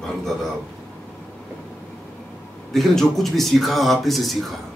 भानु दादा, देखिए जो कुछ भी सीखा आप ही से सीखा।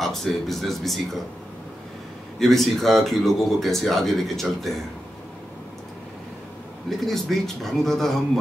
आपसे बिज़नेस भी सीखा। ये भी सीखा कि लोगों को कैसे आगे लेके चलते हैं। लेकिन इस बीच, भानु दादा, हम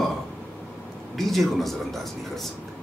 डीजे को नजरअंदाज नहीं कर सकते।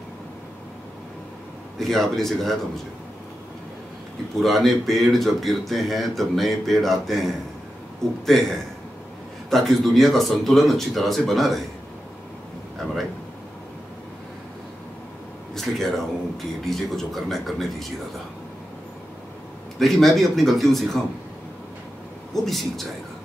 देखिए, आपने सिखाया था मुझे कि पुराने पेड़ जब गिरते हैं, तब नए पेड़ आते हैं, उगते हैं। ताकि इस दुनिया का संतुलन अच्छी तरह से बना रहे। इसलिए कह रहा हूँ कि डीजे को जो करना है, करने दीजिए दादा। देखिए, मैं भी अपनी गलतियों सीखा हूँ। वो भी सीख जाएगा।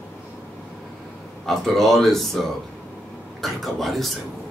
आफ्टर ऑल इस घर का वारिस है वो।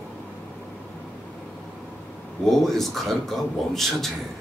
वो इस घर का वंशज है।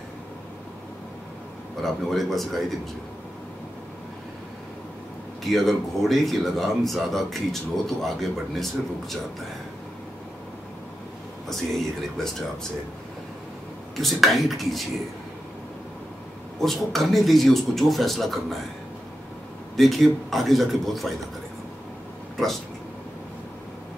और आपने और एक बार सिखाई थी मुझे। कि अगर घोड़े की लगाम ज़्यादा खींच लो तो आगे बढ़ने से रुक जाता है। बस यही एक रिक्वेस्ट है आपसे कि उसे गाइड कीजिए। और उसको करने दीजिए, उसको जो फैसला करना है। देखिए, आगे जाके बहुत फ़ायदा करेगा। ट्रस्ट मी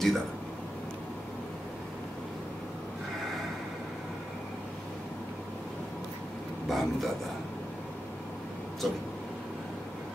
जी दादा। भानु दादा। सॉरी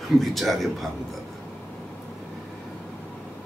बेचारे दादा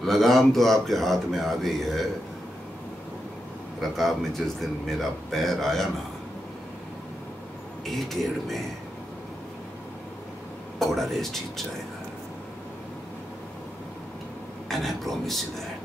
लगाम तो आपके हाथ में आ गई है। रकाब में जिस दिन मेरा पैर आया ना, एक एड़ में घोड़ा रेस जीत जाएगा। And I promise you that